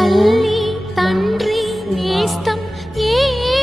తల్లి తండ్రి నేస్తం ఏ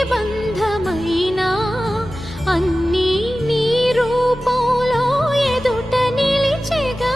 బంధమైనా అన్నీ నీ రూపంలో ఎదుట నిలిచెగా.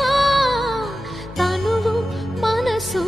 తనువు మనసు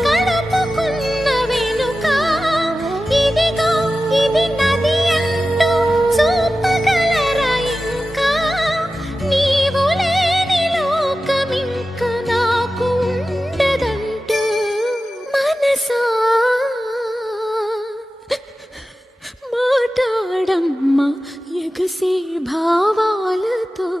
ఎగసే భావాలతో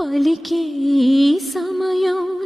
పలికే సమయం.